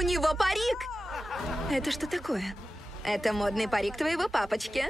него парик! Это что такое? Это модный парик твоего папочки.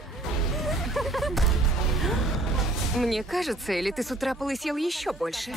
Мне кажется, или ты с утра полысел еще больше?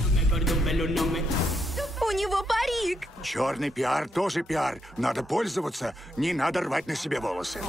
У него парик! Черный пиар тоже пиар. Надо пользоваться, не надо рвать на себе волосы.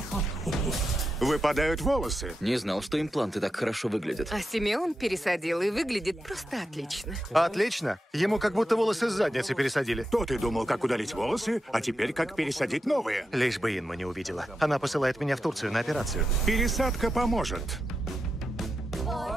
Выпадают волосы. Не знал, что импланты так хорошо выглядят. А Симеон пересадил и выглядит просто отлично. Отлично. Ему как будто волосы с задницы пересадили. То ты думал, как удалить волосы, а теперь как пересадить новые. Лишь бы Инма не увидела. Она посылает меня в Турцию на операцию. Пересадка поможет.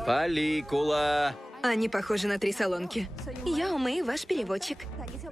Поликула! Они похожи на три солонки. Я Умэй, ваш переводчик.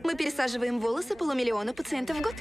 Мы пересаживаем волосы полумиллиона пациентов в год.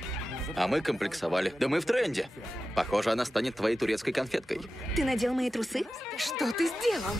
А мы комплексовали. Да мы в тренде. Похоже, она станет твоей турецкой конфеткой. Ты надел мои трусы? Что ты сделал?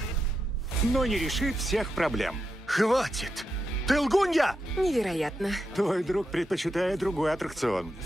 Но не решит всех проблем. Хватит! Ты лгунья! Невероятно. Твой друг предпочитает другой аттракцион.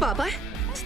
Папа,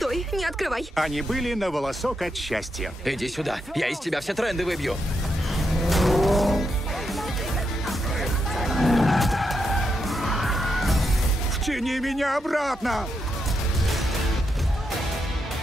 стой, не открывай. Они были на волосок от счастья. Иди сюда, я из тебя все тренды выбью. Втяни меня обратно!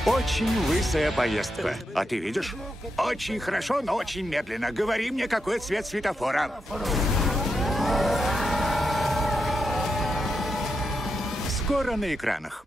Очень лысая поездка. А ты видишь? Очень хорошо, но очень медленно. Говори мне, какой цвет светофора. Скоро на экранах.